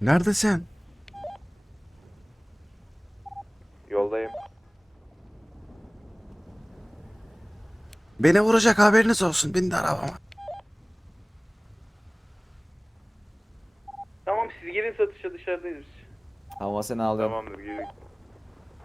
Neredesin? Yoldayım. Beni vuracak haberiniz olsun. Bindi arabama. Tamam siz gelin satışa dışarıdayız. Ama sen ağlıyorsun. Tamamdır geri.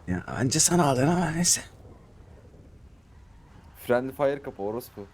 Ya anca sana aldın ama neyse. Friendly fire kapı orospu.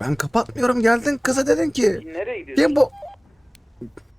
Ben kapatmıyorum geldin kıza dedin ki. Nereye gidiyorsun? Kim bu?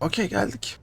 Okey geldik.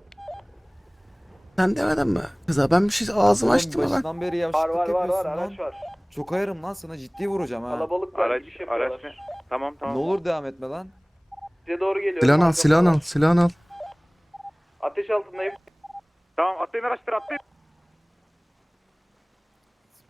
Sen demedin mi? Kıza ben bir şey ağzımı Oğlum açtım ama. başından beri Var yavşaklık var var var yapıyorsun araç var. Çok ayarım lan sana ciddi vuracağım ha. Kalabalık var. Araç, yapıyorlar. araç mı? Tamam Ne tamam. olur devam etme lan. Size doğru geliyorum. Silahını al silahını var. al silahını al. Ateş altındayım. Tamam atlayın araçları atlayın.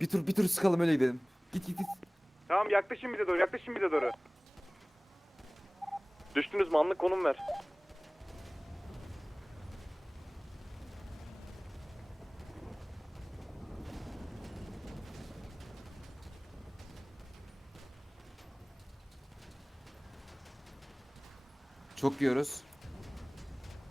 Bir tur bir tur sıkalım öyle gidelim. Git git git. Tamam yaklaşın bize doğru yaklaşın bize doğru. Düştünüz mü anlık konum ver. Çok yiyoruz.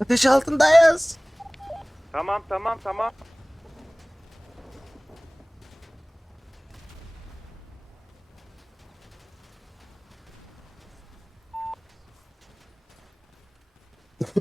Ateş altındayız. Tamam tamam tamam.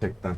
Gerçekten.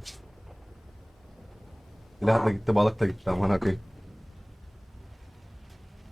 Silah da gitti balık da gitti aman akıyım.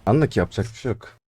Anlık yapacak bir şey yok.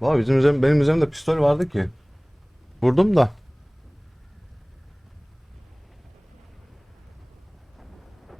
Vay bizim üzerim, benim üzerimde pistol vardı ki. Vurdum da.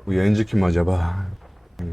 Bu yayıncı kim acaba? Hmm.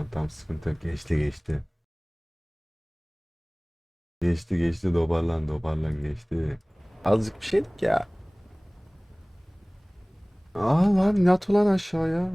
Tamam tamam sıkıntı yok. Geçti geçti. Geçti geçti toparlan toparlan geçti. Azıcık bir şeydik ya. Aa lan yat ulan aşağıya.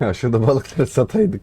Ya şurada balıkları sataydık.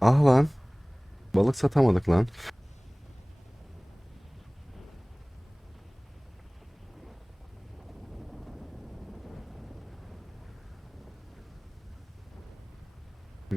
Ah lan. Balık satamadık lan.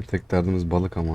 Tek derdimiz balık ama.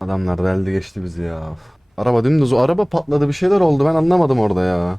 Adamlar deldi geçti bizi ya. Araba dümdüz araba patladı bir şeyler oldu ben anlamadım orada ya.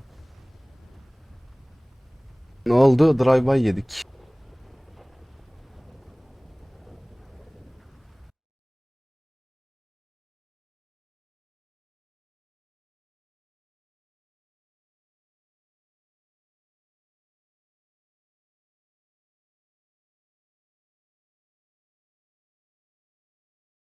Ne oldu? Drive-by yedik.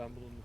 Ben bulundum.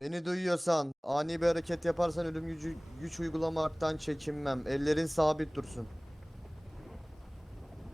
Beni duyuyorsan, ani bir hareket yaparsan ölüm gücü güç uygulamaktan çekinmem. Ellerin sabit dursun.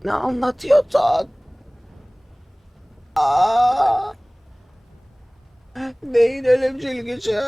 Ne anlatıyorsun? Aa! Neyin ölümcül gücü?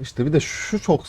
İşte bir de şu çok...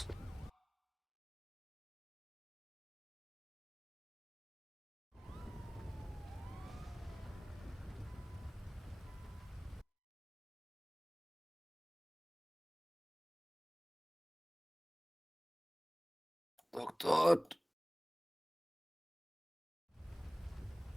Doktor.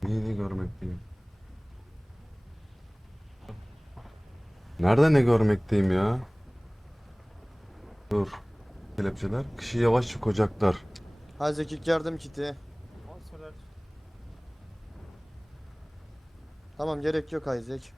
Neyini görmekteyim? Nerede ne görmekteyim ya? Dur. Kelepçeler. Kişi yavaş çıkacaklar. Hazekik yardım kiti. Tamam gerek yok Isaac.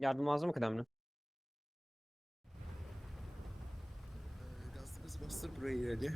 Yardım lazım mı kıdemli? Gazımız bastır buraya ileri.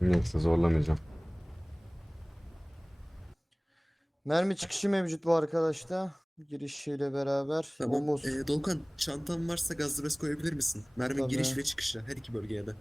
Neyse zorlamayacağım. Mermi çıkışı mevcut bu arkadaşta. Girişiyle beraber. Tamam. Omuz. Ee, Dolkan çantan varsa gazlı bez koyabilir misin? Mermi Tabii. giriş ve çıkışı her iki bölgeye de.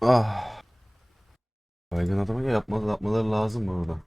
Ah. Baygın adama yapmalı yapmaları lazım burada.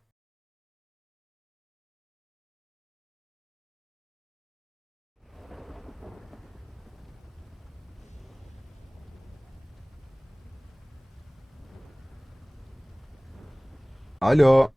Alo.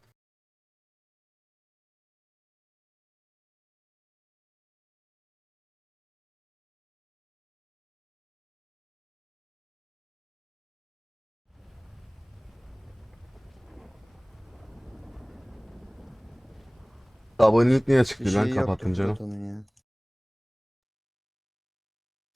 Abonelik niye Bir çıktı? şey Ben yoktu kapattım canım. Platon'un ya.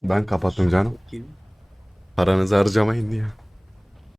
Ben kapattım canım. Bakayım. Paranızı harcamayın diye.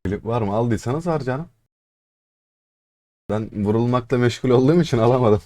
Klip var mı? Aldıysanız harcanın. Ben vurulmakla meşgul olduğum için alamadım.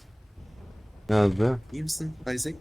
Ne yazdı? İyi misin Isaac?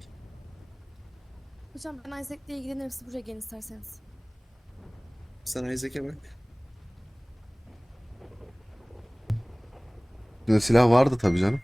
Hocam ben Isaac'le ilgilenirim siz buraya gelin isterseniz. Sen Isaac'e bak. Silah vardı tabii canım.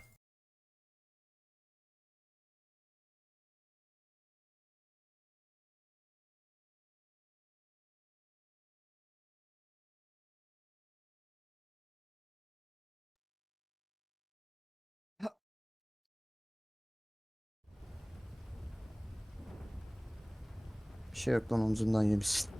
Şey yok lan omzundan yemişsin.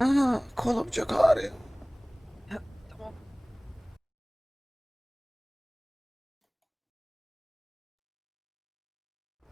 Aa, kolum çok ağrıyor.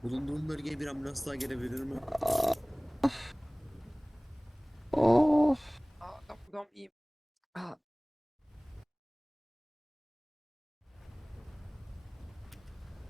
Bulunduğum bölgeye bir ambulans daha gelebilir mi? Oh.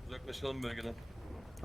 Uzaklaşalım bölgeden.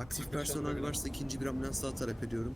Aktif personel varsa ikinci bir ambulans daha talep ediyorum.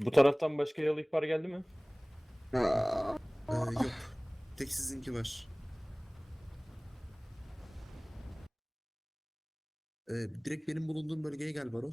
Bu taraftan başka yaralı ihbar geldi mi? Aa, Ee, yok. Tek sizinki var. Ee, direkt benim bulunduğum bölgeye gel Barol.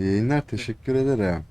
İyi yayınlar teşekkür ederim.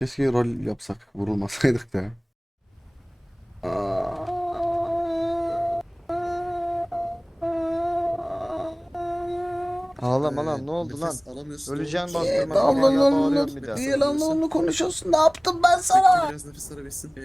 Keşke rol yapsak vurulmasaydık da. Aa. Ağlama Ee, lan ne oldu lan? Öleceğin oğlum. bastırma. Allah Allah Allah. Niye lan onunla konuşuyorsun? Ne yaptım ben sana? Biraz nefes alabilsin. Ee,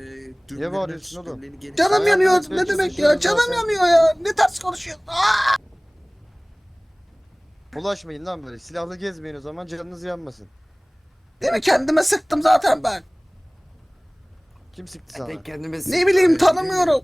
düğümlerini bağırıyorsun oğlum? Canım yanıyor. Ne demek sıkıntı ya? Canım yanıyor ya. Ne ters konuşuyorsun? Aa! Bulaşmayın lan böyle. Silahlı gezmeyin o zaman canınız yanmasın. Değil mi? Kendime sıktım zaten ben. Kim sıktı sana? Ben kendime Ne bileyim tanımıyorum.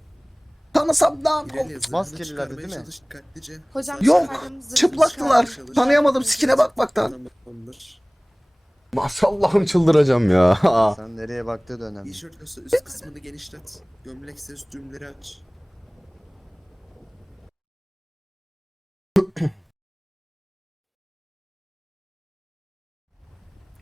Tanısam ne yapayım? İleri yazılarını Maskeliler çıkarmaya değil mi? dikkatlice. Hocam Yok, Çıplaktılar. Tanıyamadım sikine bakmaktan. Maşallahım çıldıracağım ya. Sen nereye baktığı da önemli. Üst kısmını genişlet. Gömlekse üst düğümleri aç.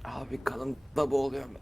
Abi kanımda boğuluyorum ben.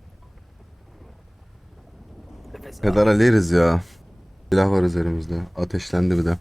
Nefes al. Pedal aleriz ya. Silah var üzerimizde. Ateşlendi bir de.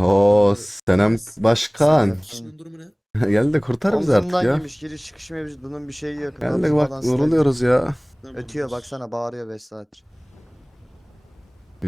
Oo Senem Başkan. Kişinin durumu ne? Gel de kurtar bizi artık Omzundan ya. yemiş giriş çıkış mevcut. Bunun bir şeyi yok. Gel de bak yoruluyoruz ya. Tamamdır. Ötüyor baksana bağırıyor 5 saat.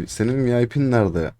Senin VIP'in nerede?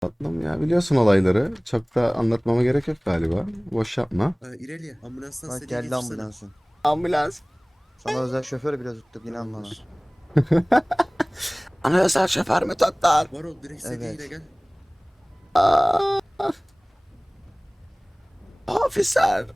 Tatlım ya biliyorsun olayları. Çok da anlatmama gerek yok galiba. Boş yapma. Ee, İrelia ambulanstan Bak seni geldi geçirsene. ambulansın. Ambulans. Sana özel şoförü bile tuttuk inan bana. Ana özel şoför mü tutlar? Varol direkt Evet. seviyeyle gel. Aa. Officer.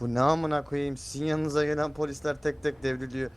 Bu ne amına koyayım sizin yanınıza gelen polisler tek tek devriliyor.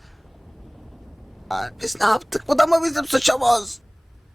Aa, Biz ne yaptık? Bu da mı bizim suçumuz?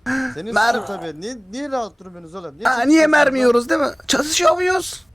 Senin Mer- suçun tabii. Niye, niye rahat durmuyorsunuz oğlum? Niye Ha, niye çekip mermi lan? yiyoruz değil mi? Çalışıyor muyuz?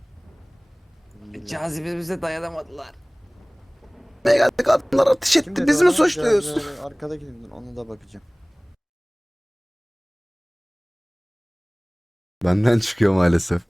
Cazibemize dayanamadılar. Ne geldik adamlar ateş etti. Biz mi suçluyuz? Arkadaki ona da bakacağım. Benden çıkıyor maalesef.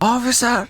Officer.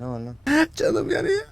Ne var lan? Canım yanıyor.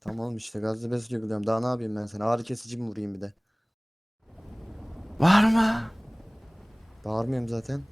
Tamam oğlum işte gazlı bes uyguluyorum. Daha ne yapayım ben sana? Ağrı kesici mi vurayım bir de? Var mı? Bağırmıyorum zaten.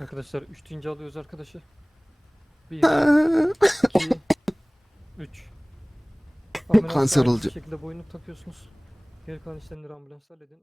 Arkadaşlar 3 deyince alıyoruz arkadaşı. 1, Ha. 2, 3. Kanser olacak. Şekilde boynunu takıyorsunuz. Geri kalan işlemleri ambulans halledin.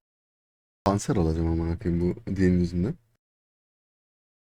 Kanser olacağım amına koyayım bu din yüzünden.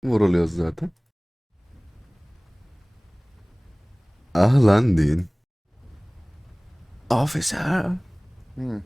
Vuruluyoruz zaten. Ah lan din. Officer. Hı.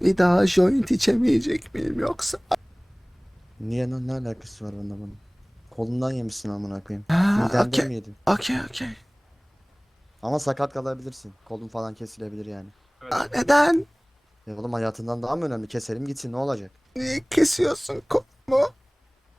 Bir daha joint içemeyecek miyim yoksa? Niye lan ne alakası var bunda bunun? Kolundan yemişsin amına koyayım. Ha, Midenden okey. mi yedin? Okey okey. Ama sakat kalabilirsin. Kolun falan kesilebilir yani. Aa, Neden? Ya oğlum hayatından daha mı önemli? Keselim gitsin ne olacak? Niye kesiyorsun kolumu?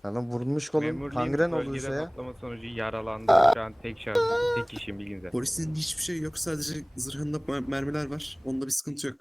Yani vurulmuş kolun kangren olduysa ya. patlama sonucu yaralandı. Şu an tek şahıs, tek kişiyim bilginize. Polisin hiçbir şey yok sadece zırhında mer- mermiler var. Onda bir sıkıntı yok.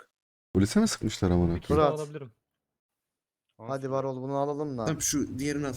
Polise mi sıkmışlar amına Bunu koyayım? Fırat. alabilirim. Hadi var ol bunu alalım da. Tamam şu diğerini al.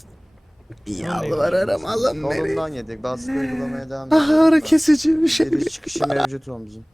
Yalvarırım alın beni. Kolundan yedik. Baskı uygulamaya devam Ağrı edelim. kesici bir şey. Giriş çıkışı mevcut omzun.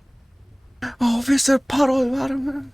Officer parol var mı?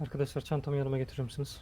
Arkadaşlar çantamı yanıma getirir misiniz?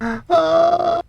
Aa,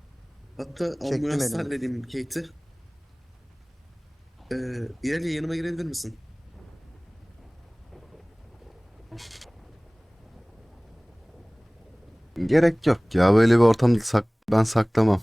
Hatta Çektim ambulans elini. halledeyim Kate'i. Ee, İrelia yanıma girebilir misin? Gerek yok ya böyle bir ortamda sak ben saklamam.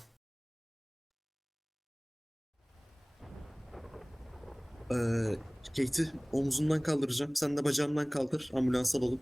Ee, Kate'i omzundan kaldıracağım. Sen de bacağımdan kaldır. Ambulans alalım.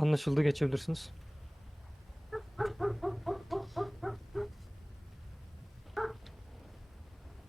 Anlaşıldı geçebilirsiniz.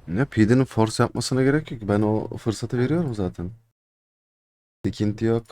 Ya PD'nin force yapmasına gerek yok. Ben o fırsatı veriyorum zaten. Sıkıntı yok.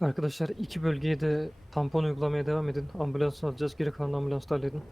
Arkadaşlar iki bölgeye de tampon uygulamaya devam edin. Ambulans alacağız. Geri kalan ambulansla halledin.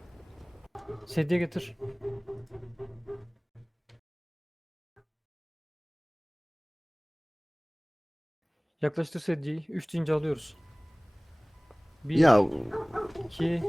Sedye getir. Yaklaştır sedyeyi. 3 deyince alıyoruz. 1, Ya 2,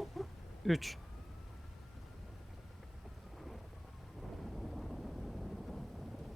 3.